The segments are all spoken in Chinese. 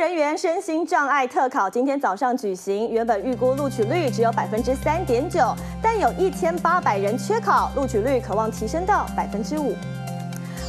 人员身心障碍特考今天早上举行，原本预估录取率只有百分之三点九，但有一千八百人缺考，录取率渴望提升到百分之五。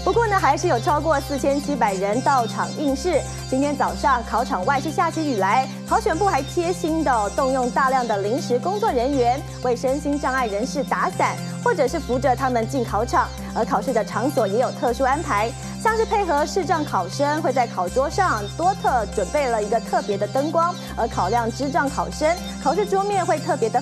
不过呢，还是有超过四千七百人到场应试。今天早上考场外是下起雨来，考选部还贴心的动用大量的临时工作人员，为身心障碍人士打伞，或者是扶着他们进考场。而考试的场所也有特殊安排，像是配合视障考生，会在考桌上多特准备了一个特别的灯光；而考量智障考生，考试桌面会特别的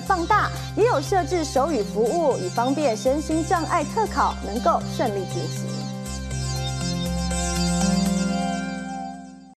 放大，也有设置手语服务，以方便身心障碍特考能够顺利进行。